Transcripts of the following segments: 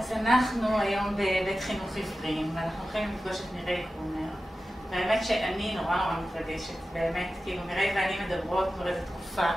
אז אנחנו היום בבית חינוך עיוורים, ואנחנו הולכים לפגוש את מירי קרונר. והאמת שאני נורא נורא מתרגשת, באמת, כאילו מירי ואני מדברות כבר איזה תקופה,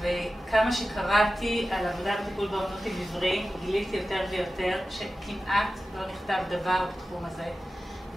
וכמה שקראתי על עבודה בטיפול באומנות עם עיוורים, גיליתי יותר ויותר שכמעט לא נכתב דבר בתחום הזה.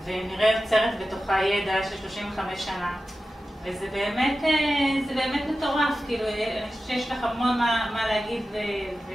ומירי יוצרת בתוכה ידע של 35 שנה, וזה באמת, אה, באמת מטורף, כאילו, אני חושבת שיש לך המון מה, מה להגיד ו... ו...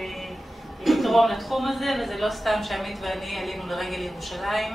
לתרום לתחום הזה, וזה לא סתם שעמית ואני עלינו לרגל ירושלים,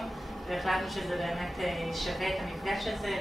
והחלטנו שזה באמת אה, שווה את המפגש הזה.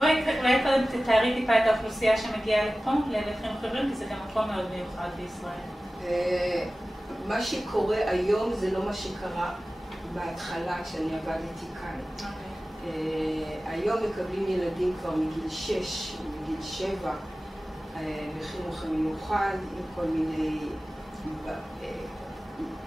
בואי קודם תתארי טיפה את האוכלוסייה שמגיעה לפה, לבית חינוך עיוורים, כי זה גם מקום מאוד מיוחד בישראל. אה, מה שקורה היום זה לא מה שקרה בהתחלה כשאני עבדתי כאן. אוקיי. אה, היום מקבלים ילדים כבר מגיל 6, מגיל 7, בחינוך המיוחד, עם כל מיני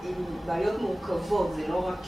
עם בעיות מורכבות, זה לא רק,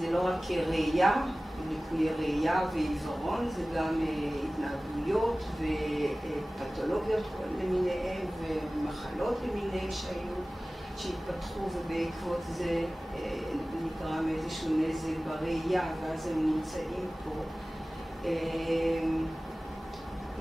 זה לא רק ראייה, ליקויי ראייה ועיוורון, זה גם אה, התנהגויות ופתולוגיות למיניהן ומחלות למיניהן שהיו, שהתפתחו ובעקבות זה אה, נגרם איזשהו נזק בראייה ואז הם נמצאים פה.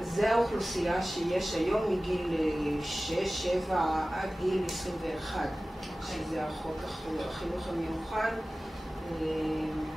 אה, זה האוכלוסייה שיש היום מגיל 6, 7 עד גיל 21, שזה החוק החינוך המיוחד. אה,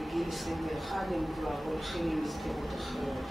בגיל 21 הם כבר הולכים למסגרות אחרות.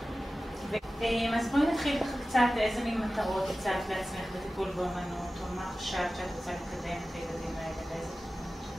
אה, אז בואי נתחיל ככה קצת איזה מין מטרות הצבת לעצמך בטיפול באמנות, או מה חשבת שאת רוצה לקדם את הילדים האלה, באיזה תחומים?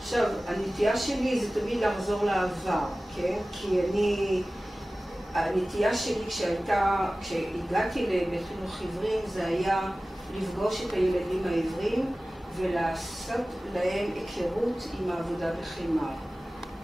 עכשיו, הנטייה שלי זה תמיד לחזור לעבר, כן? כי אני... הנטייה שלי כשהייתה, כשהגעתי לבית חינוך עיוורים זה היה לפגוש את הילדים העיוורים ולעשות להם היכרות עם העבודה בחמר.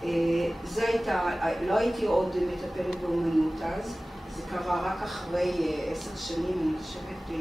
אה, זה הייתה, לא הייתי עוד מטפלת באומנות אז, זה קרה רק אחרי אה, עשר שנים, אני חושבת, אה,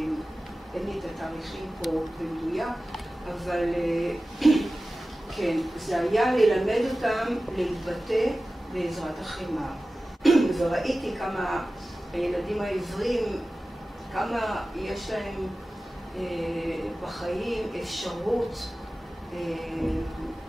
אין לי את התאריכים פה במדויק, אבל כן, זה היה ללמד אותם להתבטא בעזרת החמר. וראיתי כמה הילדים העיוורים, כמה יש להם אה, בחיים אפשרות אה,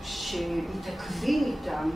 שמתעכבים איתם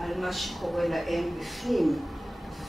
על מה שקורה להם בפנים,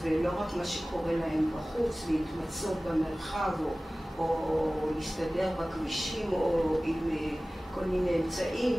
ולא רק מה שקורה להם בחוץ, להתמצות במרחב או, או להסתדר בכבישים או עם אה, כל מיני אמצעים,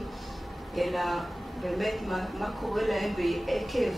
אלא באמת מה, מה קורה להם עקב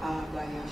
הבעיה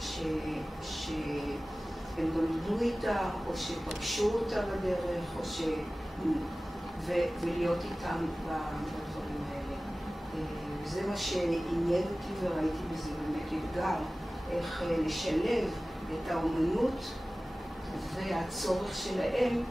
שהם נולדו איתה, או שפגשו אותה בדרך, או ש... ו... ולהיות איתם בדברים האלה. זה מה שעניין אותי וראיתי בזה באמת אתגר, איך לשלב את האומנות והצורך שלהם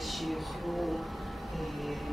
שיוכלו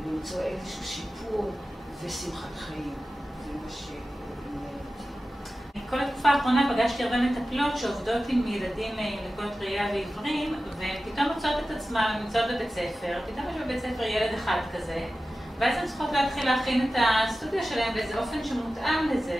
למצוא איזשהו שיפור ושמחת חיים. זה מה ש... כל התקופה האחרונה פגשתי הרבה מטפלות שעובדות עם ילדים אה, לקויות ראייה ועיוורים, והן פתאום מוצאות את עצמן, נמצאות בבית ספר, פתאום יש בבית ספר ילד אחד כזה, ואז הן צריכות להתחיל להכין את הסטודיה שלהן באיזה אופן שמותאם לזה.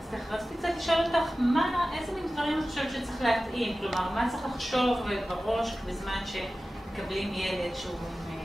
אז ככה רציתי קצת לשאול אותך, מה, איזה מין דברים את חושבת שצריך להתאים? כלומר, מה צריך לחשוב בראש בזמן שמקבלים ילד שהוא עם אה,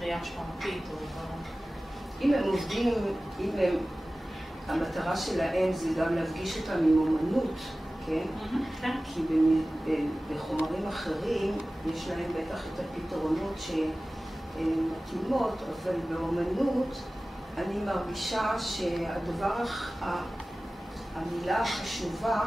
ראייה משמעותית או דברים? אם הם עובדים, אם הם... המטרה שלהם זה גם להפגיש אותם עם אומנות, כן? כן. כי בחומרים אחרים יש להם בטח את הפתרונות שמתאימות, אבל באומנות אני מרגישה שהדבר, המילה החשובה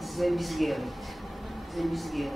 זה מסגרת. זה מסגרת.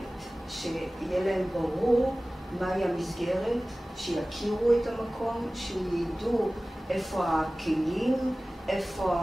שיהיה להם ברור מהי המסגרת, שיכירו את המקום, שידעו איפה הכלים, איפה,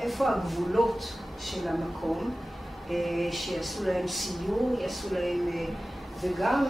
איפה הגבולות של המקום, אה, שיעשו להם סיור, יעשו להם, אה, וגם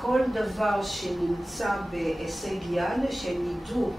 כל דבר שנמצא בהישג יד, שהם ידעו,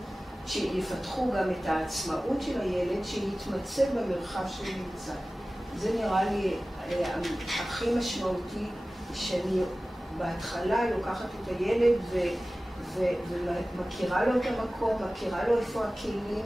שיפתחו גם את העצמאות של הילד, שיתמצא במרחב שהוא נמצא. זה נראה לי אה, הכי משמעותי, שאני בהתחלה לוקחת את הילד ו, ומכירה לו את המקום, מכירה לו איפה הכלים,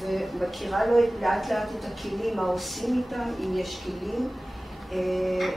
ומכירה לו לאט לאט את הכלים, מה עושים איתם, אם יש כלים, אה,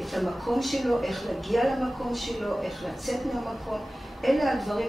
את המקום שלו, איך להגיע למקום שלו, איך לצאת מהמקום, אלה הדברים,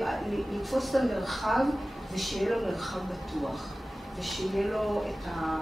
לתפוס את המרחב ושיהיה לו מרחב בטוח, ושיהיה לו את ה...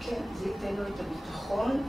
כן, זה ייתן לו את הביטחון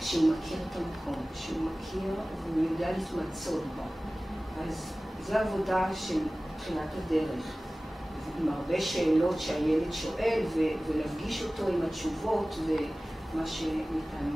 שהוא מכיר את המקום, שהוא מכיר והוא יודע להתמצות בה. אז זו עבודה של תחילת הדרך, עם הרבה שאלות שהילד שואל, ולהפגיש אותו עם התשובות ומה שניתן.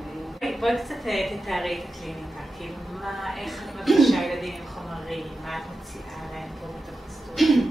בואי קצת אה, תתארי את הקליניקה, כאילו, מה, איך את מפגישה ילדים עם חומרים, מה את מציעה להם פה בתוך הסטודיו?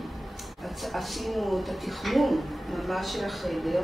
עשינו את התכנון ממש של החדר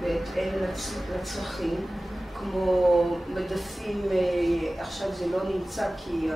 בהתאם לצרכים, כמו מדפים, אה, עכשיו זה לא נמצא כי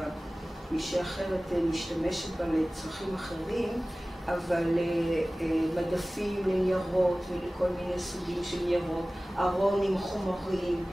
מישהי אחרת אה, משתמשת בה לצרכים אחרים, אבל אה, מדפים לניירות ולכל מיני סוגים של ניירות, ארון עם חומרים,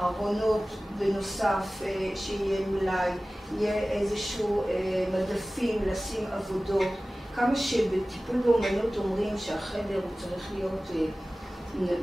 ארונות בנוסף שיהיה מלאי, יהיה איזשהו מדפים לשים עבודות, כמה שבטיפול באומנות אומרים שהחדר הוא צריך להיות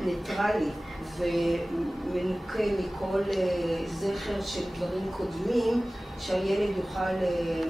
ניטרלי ומנוקה מכל אה, זכר של דברים קודמים, שהילד יוכל אה,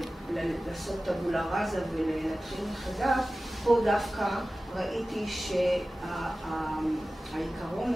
לעשות טבולה ראזה ולהתחיל מחדש, פה דווקא ראיתי שהעיקרון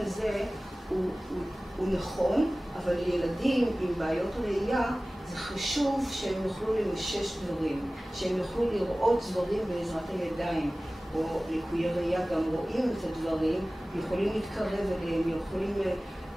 הזה הוא, הוא, הוא נכון, אבל ילדים עם בעיות ראייה זה חשוב שהם יוכלו למשש דברים, שהם יוכלו לראות דברים בעזרת הידיים. או ליקויי ראייה גם רואים את הדברים, יכולים להתקרב אליהם, יכולים אה,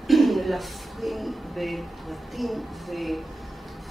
להפרים בפרטים ו...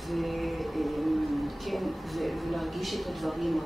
וכן, אה, ולהרגיש את הדברים,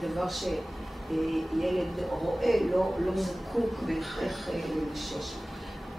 דבר שילד רואה, לא, לא זקוק בהכרח אה, למשש.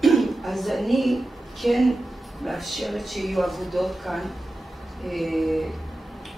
אז אני כן מאפשרת שיהיו עבודות כאן,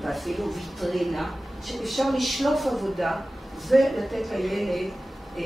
ואפילו ויטרינה, שאפשר לשלוף עבודה ולתת לילד אה,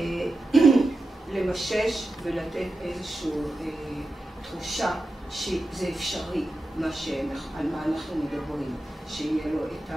למשש ולתת איזושהי אה, תחושה שזה אפשרי, מה שאנחנו, על מה אנחנו מדברים, שיהיה לו את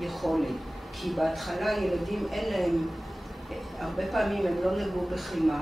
היכולת. כי בהתחלה ילדים אין להם, הרבה פעמים הם לא נגעו בחמר,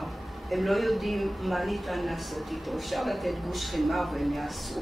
הם לא יודעים מה ניתן לעשות איתו. אפשר לתת גוש חמר והם יעשו,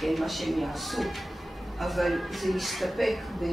כן, מה שהם יעשו, אבל זה מסתפק ב...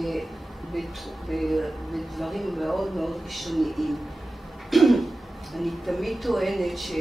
בדברים מאוד מאוד ראשוניים. אני תמיד טוענת ש...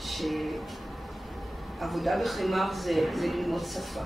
שעבודה בחמר זה, זה ללמוד שפה,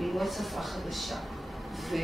ללמוד שפה חדשה. ו...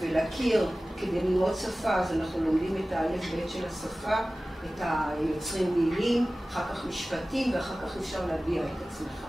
ולהכיר, כדי ללמוד שפה, אז אנחנו לומדים את האלף-בית של השפה, את היוצרים מילים, אחר כך משפטים, ואחר כך אפשר להביע את עצמך.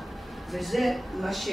וזה מה ש...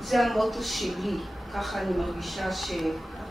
זה המוטו שלי, ככה אני מרגישה ש...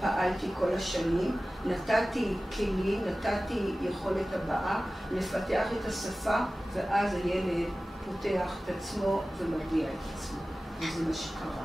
פעלתי כל השנים, נתתי כלים, נתתי יכולת הבעה, לפתח את השפה, ואז הילד פותח את עצמו ומביע את עצמו. וזה מה שקרה.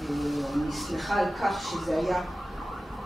אה, אני שמחה על כך שזה היה,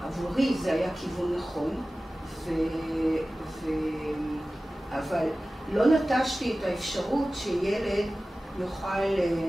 עבורי זה היה כיוון נכון, ו... ו... אבל לא נטשתי את האפשרות שילד יוכל אה,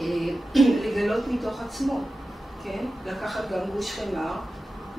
אה, לגלות מתוך עצמו. כן? לקחת גם גוש חמר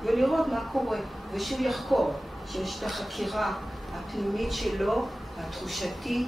ולראות מה קורה, ושהוא יחקור, שיש את החקירה הפנימית שלו, התחושתית,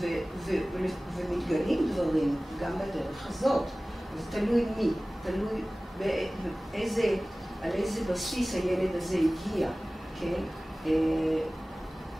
ו, ו, ומתגלים דברים גם בדרך הזאת. זה תלוי מי, תלוי באיזה, על איזה בסיס הילד הזה הגיע, כן? אה,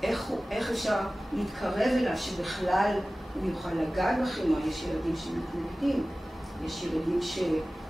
איך, איך אפשר להתקרב אליו, שבכלל הוא יוכל לגעת בחמר, יש ילדים שמתנגדים. יש ילדים ש,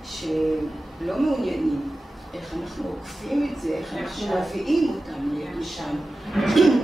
שלא מעוניינים, איך אנחנו עוקפים את זה, איך אנחנו מביאים אותם לשם.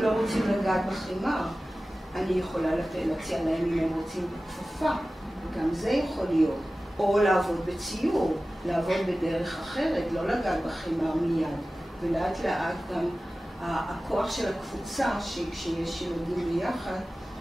לא רוצים לגעת בחמר, אני יכולה להציע להם אם הם רוצים בכפפה, גם זה יכול להיות. או לעבוד בציור, לעבוד בדרך אחרת, לא לגעת בחמר מיד. ולאט לאט גם הכוח של הקבוצה, שכשיש ילדים ביחד,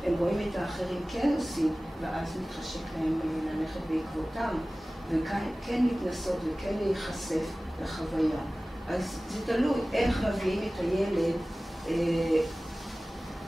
הם רואים את האחרים כן עושים, ואז מתחשק להם אה, ללכת בעקבותם, וכן להתנסות וכן להיחשף לחוויה. אז זה תלוי איך מביאים את הילד. אה,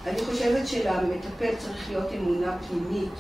אני חושבת שלמטפל צריך להיות אמונה פנימית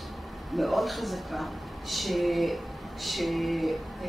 מאוד חזקה, ש, ש, אה,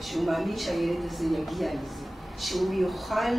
שהוא מאמין שהילד הזה יגיע לזה, שהוא יוכל,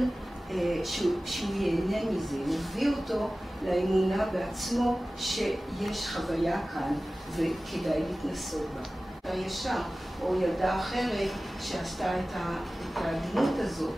שהוא, שהוא ייהנה מזה, יביא אותו לאמונה בעצמו שיש חוויה כאן וכדאי להתנסות בה. אותה ישר, או ילדה אחרת שעשתה את הדמות הזאת.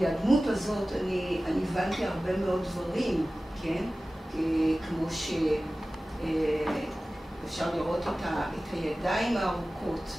מהדמות הזאת אני, אני הבנתי הרבה מאוד דברים, כן? כמו שאפשר אה, לראות את, ה, את הידיים הארוכות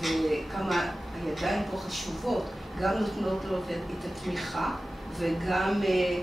וכמה הידיים פה חשובות, גם נותנות לו את התמיכה וגם אה,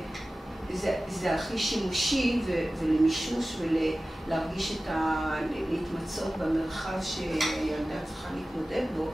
זה, זה הכי שימושי ו, ולמישוש ולהרגיש את ה... להתמצאות במרחב שהילדה צריכה להתמודד בו,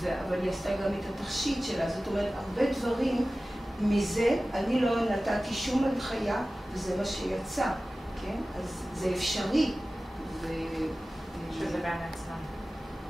ו, אבל היא עשתה גם את התכשיט שלה, זאת אומרת הרבה דברים מזה אני לא נתתי שום הנחיה וזה מה שיצא, כן? אז זה אפשרי. ו... שזה בא מעצמם.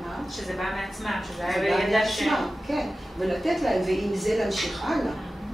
מה? שזה בא מעצמם, שזה היה בידע ש... כן, ולתת להם, ועם זה להמשיך הלאה.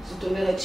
זאת אומרת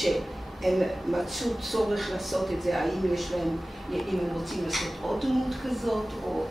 שהם מצאו צורך לעשות את זה, האם יש להם, אם הם רוצים לעשות עוד דמות כזאת, או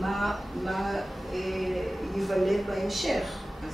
מה, מה אה, ייוולד בהמשך. אז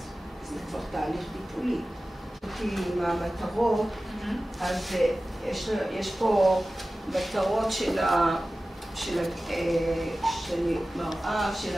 זה כבר תהליך טיפולי. עם המטרות, mm-hmm. אז אה, יש, יש פה מטרות של, ה, של, אה, של מראה, של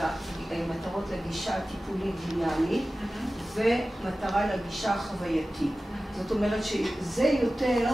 המטרות לגישה טיפולית דינמית mm-hmm. ומטרה לגישה החווייתית. זאת אומרת שזה יותר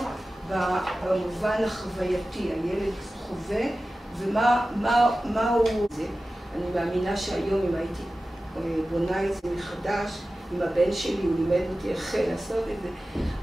במובן החווייתי, הילד חווה ומה מה, מה הוא... זה. אני מאמינה שהיום אם הייתי אה, בונה את זה מחדש, עם הבן שלי, הוא לימד אותי איך לעשות את זה,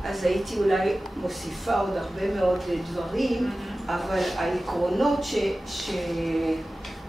אז הייתי אולי מוסיפה עוד הרבה מאוד דברים, mm-hmm. אבל העקרונות ש, ש,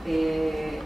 אה,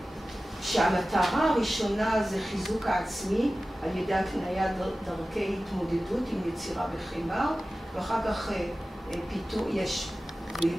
שהמטרה הראשונה זה חיזוק העצמי על ידי הקניית דרכי התמודדות עם יצירה בחמר, ואחר כך אה, פיתוח, יש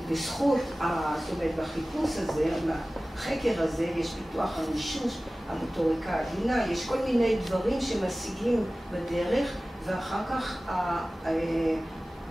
בזכות, זאת אומרת, בחיפוש הזה, בחקר הזה, יש פיתוח הרישוש, המוטוריקה העדינה, יש כל מיני דברים שמשיגים בדרך, ואחר כך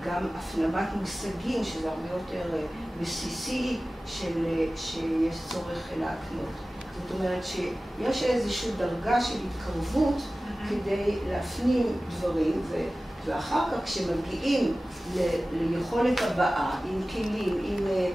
גם הפנמת מושגים, שזה הרבה יותר אה, בסיסי, של, אה, שיש צורך להקנות. זאת אומרת שיש איזושהי דרגה של התקרבות mm-hmm. כדי להפנים דברים, ו, ואחר כך כשמגיעים ל, ליכולת הבאה, עם כלים, עם, אה,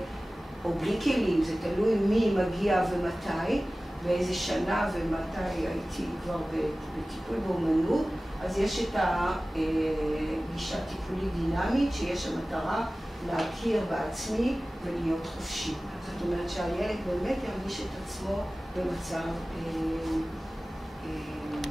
או בלי כלים, זה תלוי מי מגיע ומתי, באיזה שנה ומתי הייתי כבר בטיפול באומנות, אז יש את הגישה טיפולית דינמית, שיש המטרה להכיר בעצמי ולהיות חופשי. זאת אומרת שהילד באמת ירגיש את עצמו במצב... אה, אה,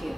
כן.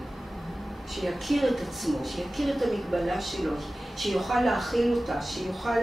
שיכיר את עצמו, שיכיר את המגבלה שלו, שיוכל להכיל אותה, שיוכל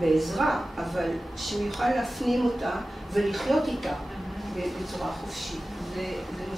בעזרה, אבל שהוא יוכל להפנים אותה ולחיות איתה בצורה חופשית. זה, זה מה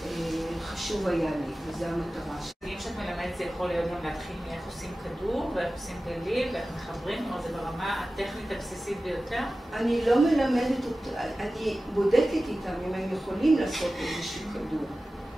שחשוב היה לי, וזו המטרה שלי. אם שאת מלמדת זה יכול להיות גם להתחיל מאיך עושים כדור, ואיך עושים גליל, ואיך מחברים, כלומר זה ברמה הטכנית הבסיסית ביותר? אני לא מלמדת אותה, אני בודקת איתם אם הם יכולים לעשות איזשהו כדור.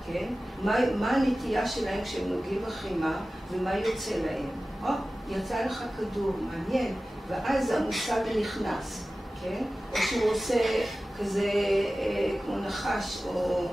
כן? מה, מה הנטייה שלהם כשהם נוגעים בחימה ומה יוצא להם. או, יצא לך כדור, מעניין, ואז המושג נכנס, כן? או שהוא עושה כזה אה, כמו נחש, או...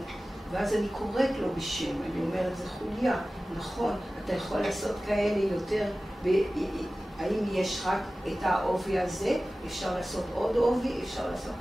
ואז אני קוראת לו בשם, אני אומרת, זה חוליה, נכון, אתה יכול לעשות כאלה יותר, ב... האם יש רק את העובי הזה, אפשר לעשות עוד עובי, אפשר לעשות...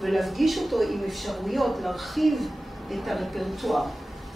ולהפגיש אותו עם אפשרויות, להרחיב את הרפרטואר,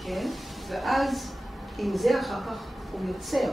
כן? ואז עם זה אחר כך הוא יוצר.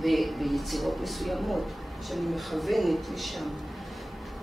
ביצירות מסוימות, שאני מכוונת לשם.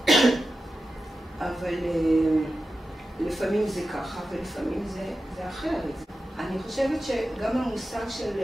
אבל אה, לפעמים זה ככה ולפעמים זה, זה אחרת. אני חושבת שגם המושג של,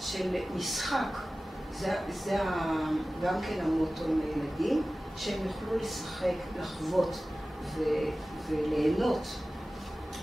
של משחק, זה, זה גם כן המוטו לילדים, שהם יוכלו לשחק, לחוות ו, וליהנות,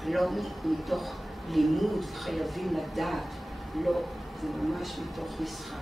לא מתוך לימוד וחייבים לדעת, לא, זה ממש מתוך משחק.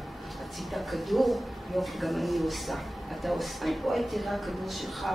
רצית כדור? יופי, גם אני עושה. אתה עושה, אוי, תראה, הכדור שלך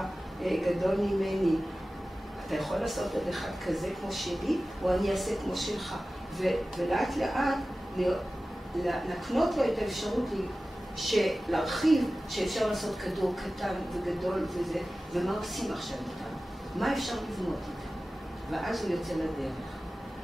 אה, גדול ממני. אתה יכול לעשות עוד אחד כזה כמו שלי, או אני אעשה כמו שלך. ולאט לאט להקנות לו את האפשרות להרחיב, שאפשר לעשות כדור קטן וגדול וזה, ומה עושים עכשיו איתם? מה אפשר לבנות איתם? ואז הוא יוצא לדרך.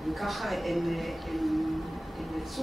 וככה הם, הם, הם יצאו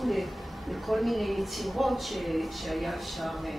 לכל מיני יצירות ש, שהיה אפשר... אה,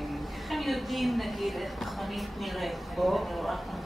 איך הם יודעים, נגיד, איך מכונית נראית? או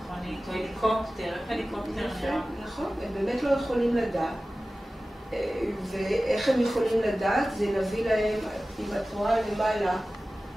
מכונית, או הליקופטר, איך הליקופטר נראה? נכון, הם באמת לא יכולים לדעת. אה, ואיך הם יכולים לדעת? זה להביא להם, אם את רואה למעלה,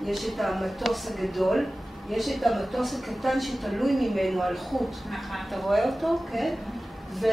יש את המטוס הגדול, יש את המטוס הקטן שתלוי ממנו על חוט. נכון. אתה רואה אותו? כן. ו...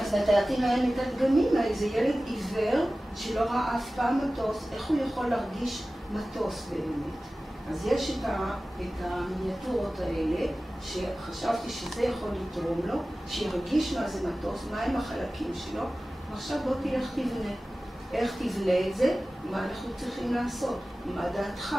אז נתתי להם את הדגמים האלה. זה ילד עיוור שלא ראה אף פעם מטוס, איך הוא יכול להרגיש מטוס באמת? אז יש את, ה... את המיניאטורות האלה, שחשבתי שזה יכול לתרום לו, שירגיש מה זה מטוס, מהם החלקים שלו, ועכשיו בוא תלך תבנה. איך תבנה את זה? מה אנחנו צריכים לעשות? מה דעתך?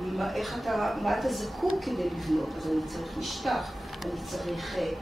מה, איך אתה, מה אתה זקוק כדי לבנות? אז אני צריך משטח, אני צריך אה,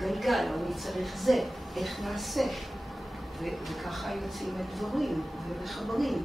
גלגל, אני צריך זה, איך נעשה? ו- וככה יוצאים הדברים ומחברים.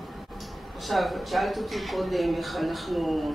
עכשיו, שאלת אותי קודם איך אנחנו,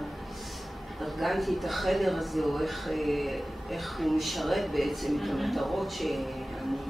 ארגנתי את החדר הזה, או איך, אה, איך הוא משרת בעצם את המטרות שאני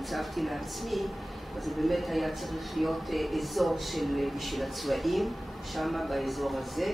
הצבתי לעצמי. אז זה באמת היה צריך להיות אה, אזור של, אה, בשביל הצבעים, שם באזור הזה.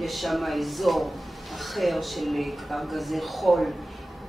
יש שם אזור אחר של ארגזי חול,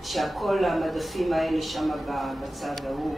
שהכל המדפים האלה שם בצד ההוא,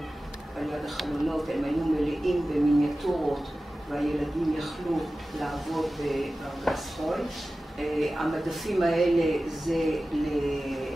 על יד החלונות, הם היו מלאים במיניאטורות והילדים יכלו לעבוד בארגז חול. המדפים האלה זה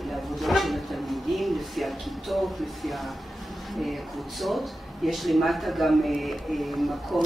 לעבודות של התלמידים, לפי הכיתות, לפי הקבוצות. יש למטה גם אה, אה, מקום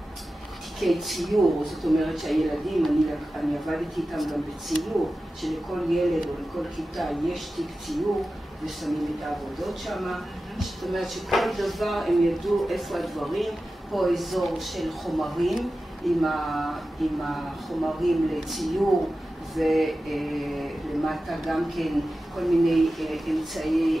לתיקי אה, ציור, זאת אומרת שהילדים, אני, אני עבדתי איתם גם בציור, שלכל ילד או לכל כיתה יש תיק ציור ושמים את העבודות שם, זאת אומרת שכל דבר הם ידעו איפה הדברים, פה אזור של חומרים עם, ה, עם החומרים לציור ולמטה גם כן כל מיני אמצעי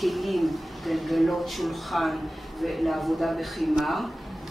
כלים גלגלות שולחן לעבודה בחימר,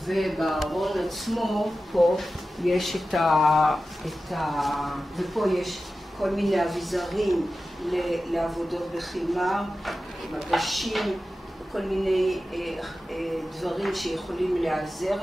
ובארון עצמו פה יש את ה... את ה... ופה יש כל מיני אביזרים לעבודות בחימר, מגשים, כל מיני אה, אה, דברים שיכולים להיעזר,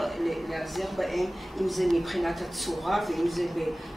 להיעזר בהם, אם זה מבחינת הצורה ואם זה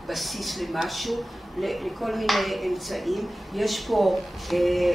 בבסיס למשהו, לכל מיני אמצעים. יש פה אה,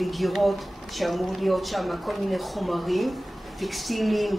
מגירות שאמור להיות שם כל מיני חומרים, טקסטילים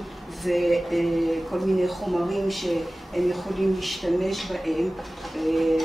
וכל מיני חומרים שהם יכולים להשתמש בהם, אה,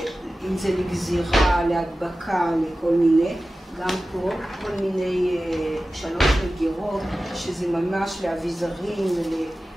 אם זה לגזירה, להדבקה, לכל מיני. גם פה כל מיני אה, שלוש מגירות, שזה ממש לאביזרים,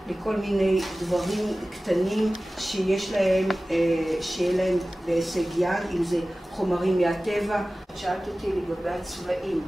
לכל מיני דברים קטנים שיש להם, אה, שיהיה להם בהישג יד, אם זה חומרים מהטבע. שאלת אותי לגבי הצבעים.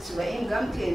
צבעים גם כן,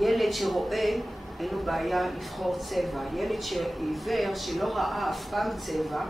ילד שרואה, אין לו בעיה לבחור צבע. ילד שעיוור, שלא ראה אף פעם צבע,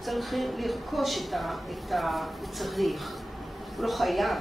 צריך לרכוש את ה... את ה... הוא צריך. הוא לא חייב,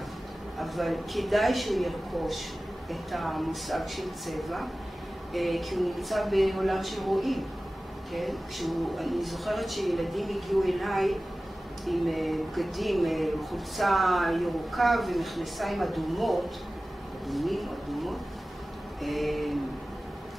אבל כדאי שהוא ירכוש את המושג של צבע, אה, כי הוא נמצא בעולם של רואים, כן? כשהוא, אני זוכרת שילדים הגיעו אליי עם אה, בגדים, אה, חולצה ירוקה ומכנסיים אדומות, אדומים, אדומות.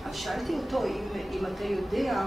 אז שאלתי אותו אם, אם אתה יודע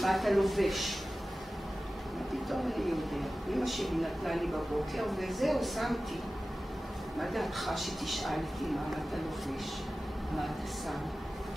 מה אתה לובש. מה פתאום אני יודע? אמא שלי נתנה לי בבוקר וזהו, שמתי. מה דעתך שתשאל אותי מה אתה לובש, מה אתה שם?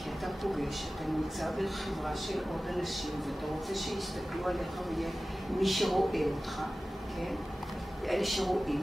כי אתה פוגש, אתה נמצא בחברה של עוד אנשים ואתה רוצה שיסתכלו עליך ויהיה מי שרואה אותך, כן? אלה שרואים.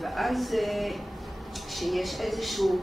ואז אה, כשיש איזשהו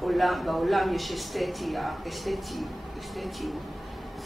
עולם, בעולם יש אסתטיה, אסתטי, אסתטיות,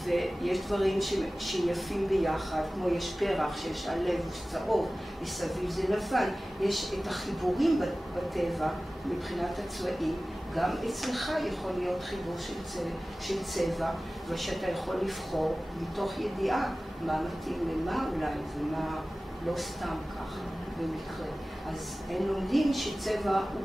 ויש דברים ש... שיפים ביחד, כמו יש פרח שיש הלב צהוב, מסביב זה לבן, יש את החיבורים בטבע מבחינת הצבעים, גם אצלך יכול להיות חיבור של צבע, של צבע ושאתה יכול לבחור מתוך ידיעה מה מתאים למה אולי ומה לא סתם ככה במקרה. אז הם לומדים שצבע הוא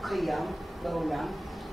קיים בעולם,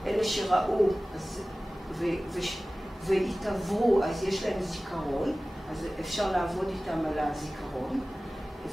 אלה שראו אז, ו, ו, והתעברו, אז יש להם זיכרון, אז אפשר לעבוד איתם על הזיכרון,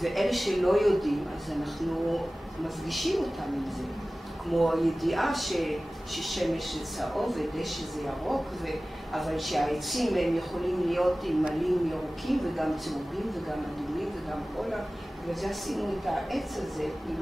ואלה שלא יודעים, אז אנחנו מפגישים אותם עם זה. כמו הידיעה ש, ששמש זה צהוב ודשא זה ירוק, ו, אבל שהעצים הם יכולים להיות עם עלים ירוקים וגם צהובים וגם אדומים וגם כל ה... בגלל זה עשינו את העץ הזה עם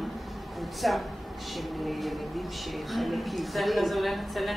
קבוצה של ילדים שחלק עברי. זה אולי מצלם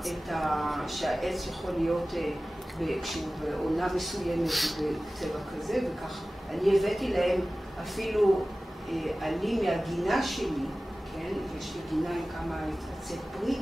את ה... שהעץ יכול להיות אה, כשהוא בעונה מסוימת בצבע כזה וכך. אני הבאתי להם אפילו אה, עלים מהגינה שלי, כן? יש לי גינה עם כמה עצי פרי.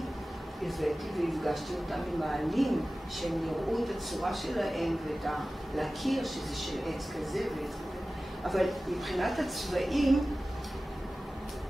הבאתי והפגשתי אותם עם העלים, שהם יראו את הצורה שלהם ואת ה... להכיר שזה של עץ כזה ועץ כזה. אבל מבחינת הצבעים,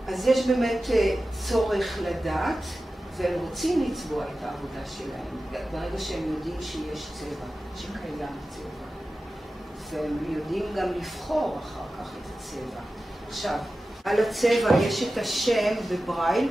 אז יש באמת אה, צורך לדעת, והם רוצים לצבוע את העבודה שלהם, ברגע שהם יודעים שיש צבע, שקיים צבע. והם יודעים גם לבחור אחר כך את הצבע. עכשיו, על הצבע יש את השם בברייל,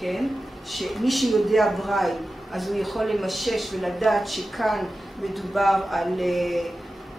כן? שמי שיודע ברייל, אז הוא יכול למשש ולדעת שכאן מדובר על, אה,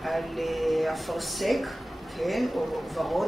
על אה, אפרסק, כן, או ורוד,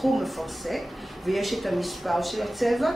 חום אפרסק, ויש את המספר של הצבע,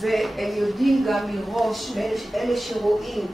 והם יודעים גם מראש, אלה שרואים,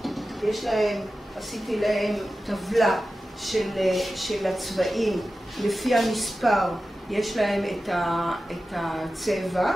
יש להם, עשיתי להם טבלה של, של הצבעים. לפי המספר, יש להם את, ה, את הצבע,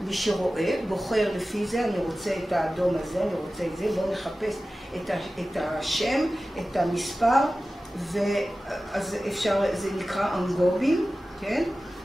מי שרואה, בוחר לפי זה, אני רוצה את האדום הזה, אני רוצה את זה, בואו נחפש את, ה, את השם, את המספר, ואז אפשר, זה נקרא אנגובים, כן?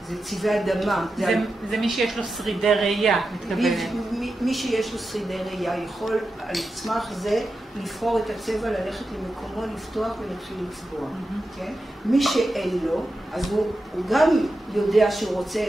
זה צבעי אדמה. זה, זה, זה מי שיש לו שרידי ראייה, מתכוונת. מי, מי שיש לו שרידי ראייה יכול על סמך זה לבחור את הצבע, ללכת למקומו, לפתוח ולהתחיל לצבוע, mm-hmm. כן? מי שאין לו, אז הוא, הוא גם יודע שהוא רוצה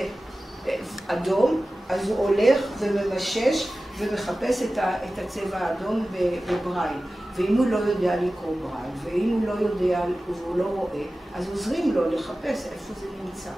אה, אדום, אז הוא הולך וממשש ומחפש את, ה, את הצבע האדום בברייל. ואם הוא לא יודע לקרוא ברייל, ואם הוא לא יודע והוא לא רואה, אז עוזרים לו לחפש איפה זה נמצא,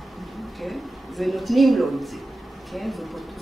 כן? ונותנים לו את זה, כן?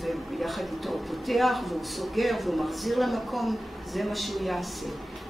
וביחד איתו הוא פותח והוא סוגר והוא מחזיר למקום, זה מה שהוא יעשה.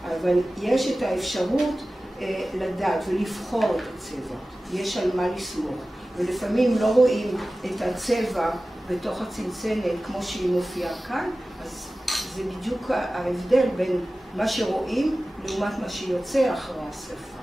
אבל יש את האפשרות אה, לדעת ולבחור את הצבע, יש על מה לסמוך. ולפעמים לא רואים את הצבע בתוך הצנצנת כמו שהיא מופיעה כאן, אז זה בדיוק ההבדל בין מה שרואים לעומת מה שיוצא אחרי השרפה,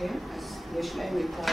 כן? אז יש להם את ה...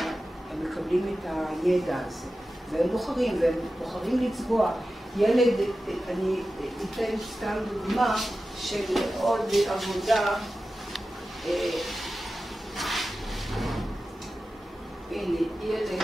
הם מקבלים את הידע הזה, והם בוחרים, והם בוחרים לצבוע. ילד, אני אתן סתם דוגמה של עוד עבודה, אה, הנה, ילד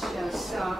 שעשה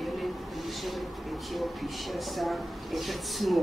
ילד, חושבת, אתיופי, שעשה את עצמו,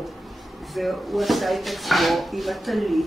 והוא עשה את עצמו עם הטלית,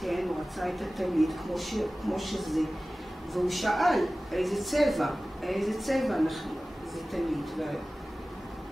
כן, הוא רצה את הטלית כמו, ש, כמו שזה, והוא שאל איזה צבע, איזה צבע אנחנו, זה טלית,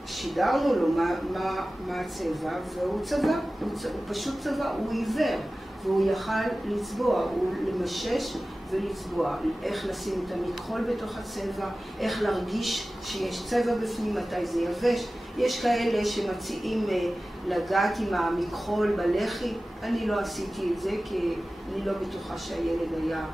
ושידרנו לו מה, מה, מה הצבע, והוא צבע, הוא, צבע, הוא פשוט צבע, הוא עיוור, והוא יכל לצבוע, הוא למשש ולצבוע, איך לשים את המכחול בתוך הצבע, איך להרגיש שיש צבע בפנים, מתי זה יבש. יש כאלה שמציעים אה, לגעת עם המכחול בלחי, אני לא עשיתי את זה כי אני לא בטוחה שהילד היה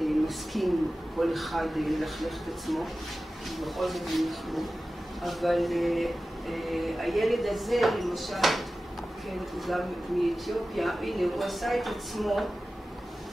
אה, מסכים כל אחד אה, ללכלך את עצמו, כי בכל זאת הם יכלו. אבל הילד הזה, למשל, כן, הוא גם מאתיופיה, הנה, הוא עשה את עצמו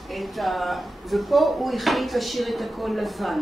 את ה... ופה הוא החליט להשאיר את הכל לבן,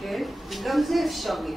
כן? וגם זה אפשרי.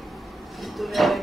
זאת אומרת,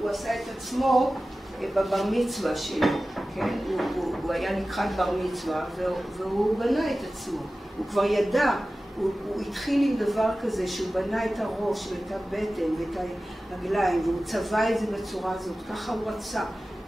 הוא עשה את עצמו אה, בבר מצווה שלו, כן? הוא, הוא, הוא היה לקחת בר מצווה והוא, והוא בנה את עצמו. הוא כבר ידע, הוא, הוא התחיל עם דבר כזה שהוא בנה את הראש ואת הבטן ואת הרגליים והוא צבע את זה בצורה הזאת, ככה הוא רצה.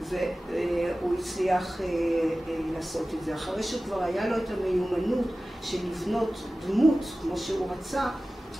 והוא הצליח אה, אה, לעשות את זה. אחרי שכבר היה לו את המיומנות של לבנות דמות כמו שהוא רצה,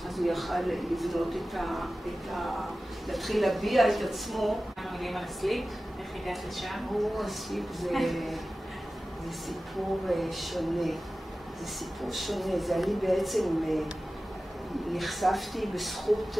אז הוא יכל לבנות את ה... את ה להתחיל להביע את עצמו. כמה מילים על הסליפ? איך הגעת לשם? הוא, הסליפ זה, זה סיפור אה, שונה. זה סיפור שונה. זה אני בעצם נחשפתי בזכות...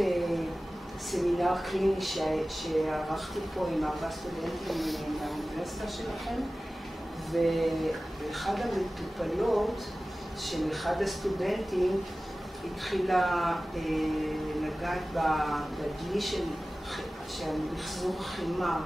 סמינר קליני שערכתי פה עם ארבעה סטודנטים מהאוניברסיטה שלכם, ואחד המטופלות של אחד הסטודנטים התחילה אה, לגעת בדלי של, של מחזור חימר,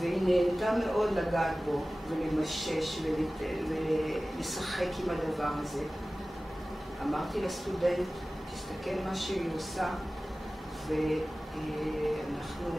והיא נהנתה מאוד לגעת בו ולמשש ולשחק עם הדבר הזה. אמרתי לסטודנט, תסתכל מה שהיא עושה, ואנחנו,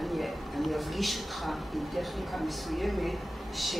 אני, אני אפגיש אותך עם טכניקה מסוימת ש...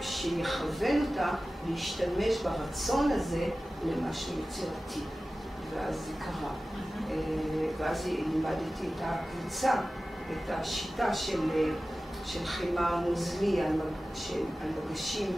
שיכוון אותה להשתמש ברצון הזה למשהו יצירתי. ואז זה קרה. אה, ואז לימדתי את הקבוצה, את השיטה של, של חימה מוזלי על, על מגשים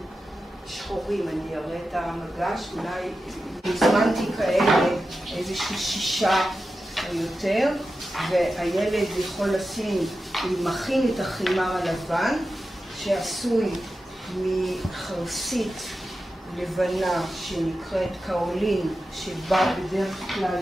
שחורים. אני אראה את המגש, אולי הזמנתי כאלה איזשהו שישה או יותר, והילד יכול לשים, הוא מכין את החימר הלבן, שעשוי מחרסית לבנה שנקראת קאולין, שבא בדרך כלל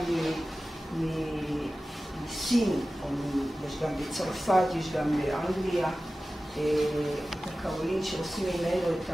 מסין, או יש גם בצרפת, יש גם באנגליה, אה, את הקאולין שעושים ממנו את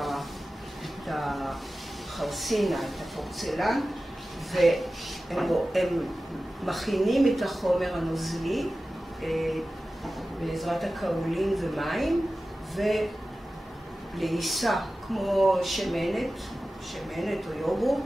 החרסינה, את הפורצלן, והם מכינים את החומר הנוזלי אה, בעזרת הקאולין ומים, ולעיסה כמו שמנת, שמנת או יוגורט,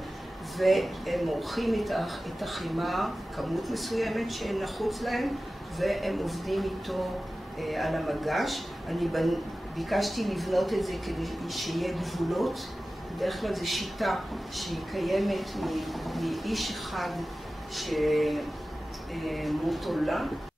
והם עורכים את החימה, כמות מסוימת שנחוץ להם, והם עובדים איתו אה, על המגש. אני ביקשתי לבנות את זה כדי שיהיה גבולות. בדרך כלל זו שיטה שהיא קיימת מאיש אחד שמוטולה. בסוף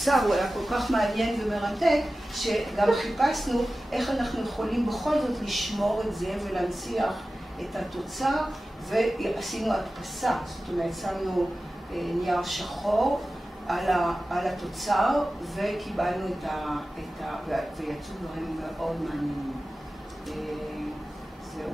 שהתוצר הוא היה כל כך מעניין ומרתק, שגם חיפשנו איך אנחנו יכולים בכל זאת לשמור את זה ולהנציח את התוצר, ועשינו הדפסה, זאת אומרת, שמנו אה, נייר שחור על, ה, על התוצר, וקיבלנו את ה... את ה ויצאו דברים מאוד מעניינים. אה, זהו.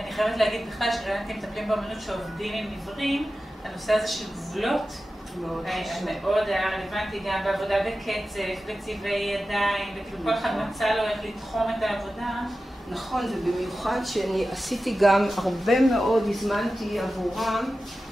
אני חייבת להגיד בכלל שראיינתי מטפלים באומנות שעובדים עם עיוורים, הנושא הזה של גבולות מאוד מאוד היה רלוונטי גם בעבודה בקצף, בצבעי ידיים, וכאילו כל אחד נכון. מצא לו איך לתחום את העבודה. נכון, ובמיוחד שאני עשיתי גם הרבה מאוד, הזמנתי עבורם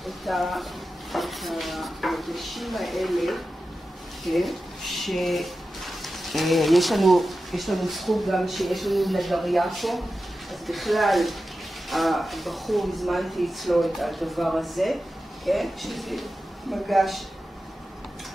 את המדשים האלה, כן, שיש לנו, יש לנו זכות גם שיש לנו נגריה פה, אז בכלל הבחור, הזמנתי אצלו את הדבר הזה, כן, שזה מגש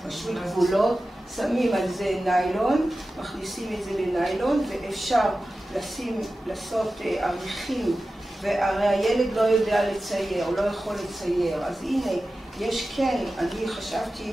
פשוט גבולות, שמים על זה ניילון, מכניסים את זה לניילון ואפשר לשים, לעשות אה, עריכים והרי הילד לא יודע לצייר, הוא לא יכול לצייר, אז הנה, יש כן, אני חשבתי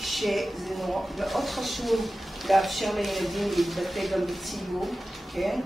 שזה נורא, מאוד חשוב לאפשר לילדים להתבטא גם בציור, כן?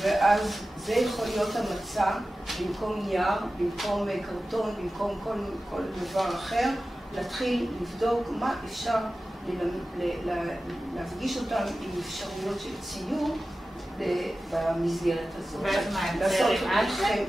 ואז זה יכול להיות המצע במקום נייר, במקום אה, קרטון, במקום כל, כל דבר אחר, להתחיל לבדוק מה אפשר להפגיש אותם עם אפשרויות של ציור במסגרת הזאת. ואז מה, הם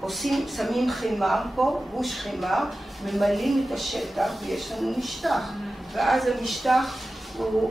עושים, שמים חמר פה, גוש חמר, ממלאים את השטח ויש לנו משטח. Mm. ואז המשטח הוא,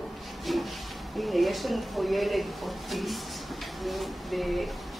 הנה, יש לנו פה ילד אוטיסט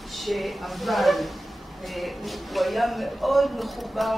שעבד הוא היה מאוד מחובר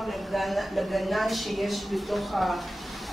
לגנן שיש בתוך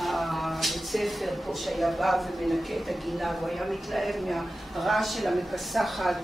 הבית ספר פה שהיה בא ומנקה את הגינה והוא היה מתלהב מהרעש של המכסחת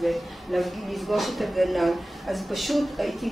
ולפגוש את הגנן. אז פשוט הייתי,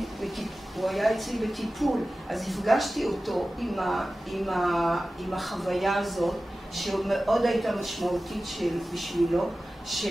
הוא היה אצלי בטיפול. אז הפגשתי אותו עם, ה, עם, ה, עם החוויה הזאת שמאוד הייתה משמעותית של, בשבילו ש...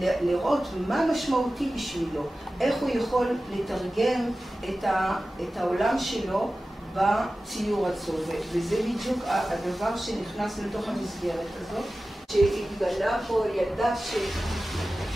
לראות מה משמעותי בשבילו, איך הוא יכול לתרגם את, ה, את העולם שלו בציור עצמו. וזה בדיוק הדבר שנכנס לתוך המסגרת הזאת, שהתגלה פה ילדה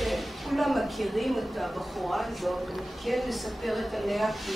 שכולם מכירים את הבחורה הזאת, אני כן מספרת עליה כי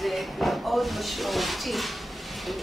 זה מאוד משמעותי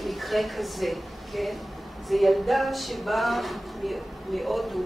מקרה כזה, כן? זו ילדה שבאה מהודו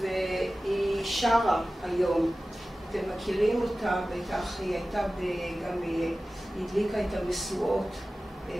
והיא שרה היום. אתם מכירים אותה, בטח היא הייתה גם, היא הדליקה את המשואות. אה,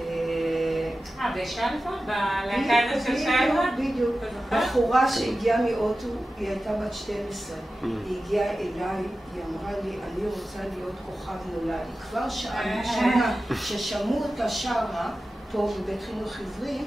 אה בשלווה? בלהקה הזאת של שלווה? בדיוק. בחורה שהגיעה מהודו, היא הייתה בת 12. Mm. היא הגיעה אליי, היא אמרה לי, אני רוצה להיות כוכב נולד. היא כבר שעה, אה. ששמעו אותה שרה פה בבית חינוך עברי,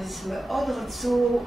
אז מאוד רצו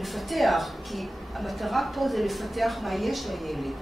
לפתח, כי המטרה פה זה לפתח מה יש לילד.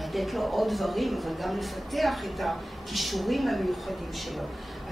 לתת לו עוד דברים, אבל גם לפתח את הכישורים המיוחדים שלו.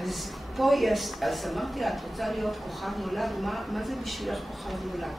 אז פה היא, אז אמרתי לה, את רוצה להיות כוכב נולד? מה, מה זה בשבילך כוכב נולד?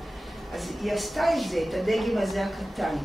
אז היא עשתה את זה, את הדגם הזה הקטן,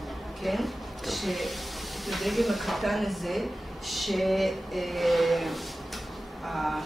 כן? ש... את הדגם הקטן הזה, ש... אה,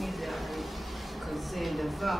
מי זה הרי כזה דבר,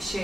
ש...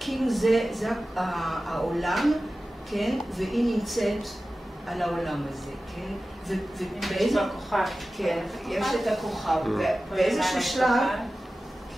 כאילו זה, זה העולם, כן, והיא נמצאת על העולם הזה, כן? ובאיזה... יש הכוכב. כן, יש את הכוכב. באיזשהו שלב...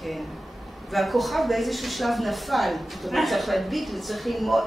כן. והכוכב באיזשהו שלב נפל, זאת אומרת צריך להדביק וצריך ללמוד,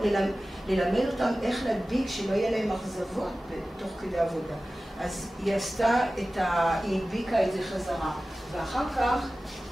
ללמד אותם איך להדביק שלא יהיה להם אכזבות תוך כדי עבודה. אז היא עשתה את ה... היא הדביקה את זה חזרה, ואחר כך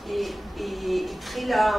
היא, היא התחילה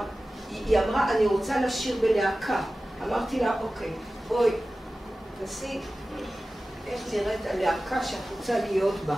היא אמרה, אני רוצה לשיר בלהקה. אמרתי לה, אוקיי, בואי, תעשי איך נראית הלהקה שאת רוצה להיות בה.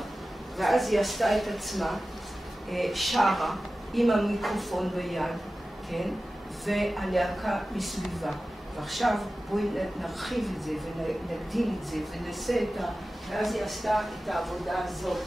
ואז היא עשתה את עצמה, אה, שרה, עם המיקרופון ביד, כן? והלהקה מסביבה. ועכשיו בואי נרחיב את זה ונגדיל את זה ונעשה את ה... ואז היא עשתה את העבודה הזאת.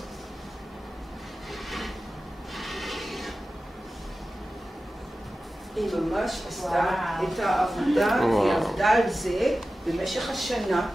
היא ממש עשתה את העבודה, היא עבדה על זה במשך השנה,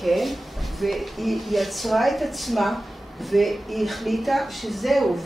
כן? והיא יצרה את עצמה והיא החליטה שזהו,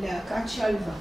להקת שלווה.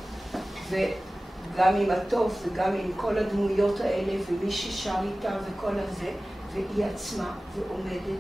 וגם עם הטוף וגם עם כל הדמויות האלה, ומי ששר איתה וכל הזה, והיא עצמה ועומדת,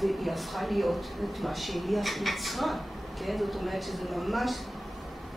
והיא הפכה להיות את מה שהיא יצרה, כן? זאת אומרת שזה ממש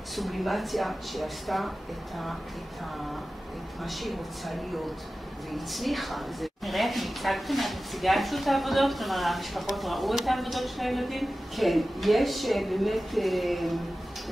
סובלימציה שעשתה את, ה, את, ה, את מה שהיא רוצה להיות, והיא הצליחה. זה... נראה, הצגתם, את מציגה אצלו את העבודות? כלומר, המשפחות ראו את העבודות של הילדים? כן, יש אה, באמת, אה,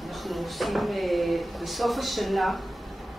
אנחנו עושים אה, בסוף השנה,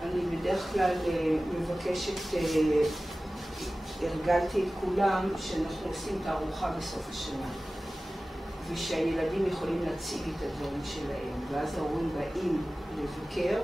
אני בדרך כלל מבקשת, הרגלתי את כולם, שאנחנו עושים תערוכה בסוף השנה. ושהילדים יכולים להציג את הדברים שלהם, ואז ההורים באים לבקר,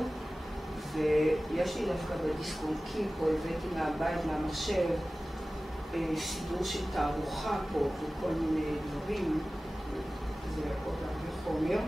ויש לי דווקא בדיסקונקים פה, הבאתי מהבית, מהמחשב, אה, סידור של תערוכה פה וכל מיני דברים, זה עוד הרבה חומר.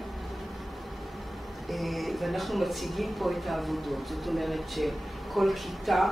אה, ואנחנו מציגים פה את העבודות, זאת אומרת שכל כיתה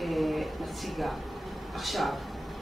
אה, מציגה. עכשיו,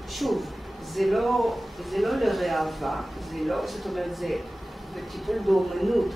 שוב, זה לא, זה לא לראווה, זה לא, זאת אומרת, זה בטיפול באומנות.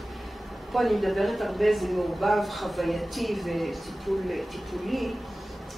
פה אני מדברת הרבה, זה מעורבב, חווייתי וטיפולי.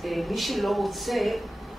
אה, מי שלא רוצה,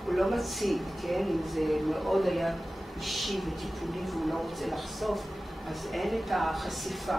הוא לא מציג, כן? אם זה מאוד היה אישי וטיפולי והוא לא רוצה לחשוף, אז אין את החשיפה.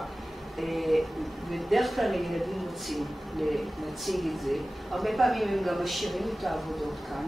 אה, בדרך כלל הילדים רוצים להציג את זה. הרבה פעמים הם גם משאירים את העבודות כאן.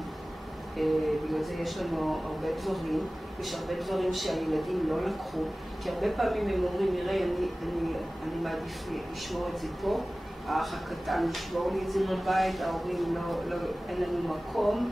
אה, בגלל זה יש לנו הרבה דברים, יש הרבה דברים שהילדים לא לקחו, כי הרבה פעמים הם אומרים, נראה, אני, אני, אני מעדיף לשמור את זה פה, האח הקטן ישמור לי את זה בבית, ההורים לא, לא, אין לנו מקום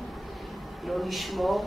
לא לשמור,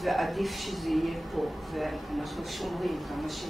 ועדיף שזה יהיה פה, ואנחנו שומרים כמה, ש,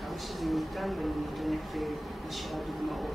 כמה שזה ניתן, ואני נותנת, אה, משאירה דוגמאות.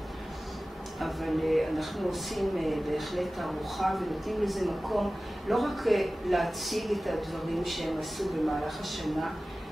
אבל אה, אנחנו עושים אה, בהחלט תערוכה ונותנים לזה מקום לא רק אה, להציג את הדברים שהם עשו במהלך השנה,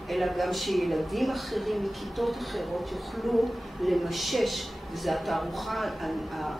אלא גם שילדים אחרים מכיתות אחרות יוכלו למשש, וזו התערוכה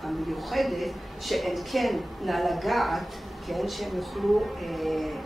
המיוחדת, שהם כן נא לגעת, כן, שהם יוכלו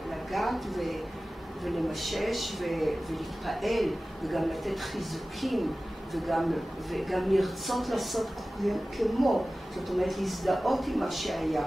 לגעת ו, ולמשש ו, ולהתפעל וגם לתת חיזוקים וגם, וגם לרצות לעשות כמו, זאת אומרת להזדהות עם מה שהיה.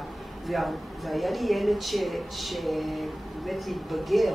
וה, והיה לי ילד ש, שבאמת מתבגר,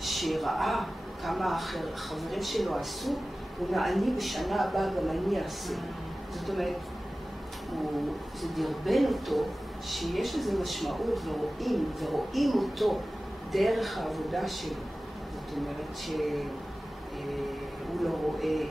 שראה כמה החברים שלו עשו, הוא אומר, אני בשנה הבאה גם אני אעשה. זאת אומרת, הוא, זה דרבן אותו שיש לזה משמעות ורואים, ורואים אותו דרך העבודה שלו. זאת אומרת שהוא אה, לא רואה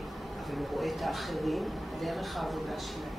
אבל הוא רואה את האחרים דרך העבודה שלהם.